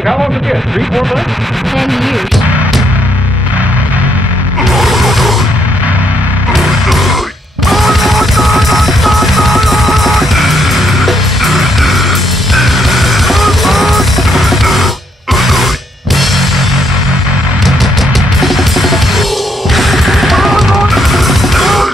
you got big. How long has it been? Three, four months? Ten years.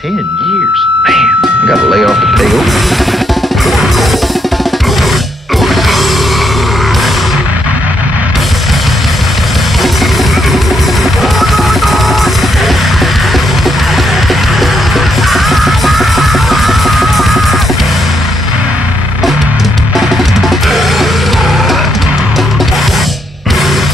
Ten years. Man, I gotta lay off the tail.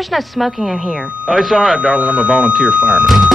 There's no smoking in here. Oh, it's all right, darling. I'm a volunteer fireman.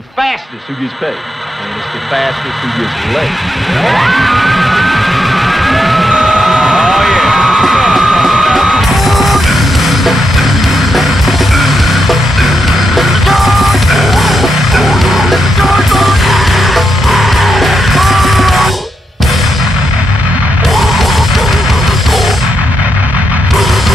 The fastest who gets paid, and it's the fastest who gets late.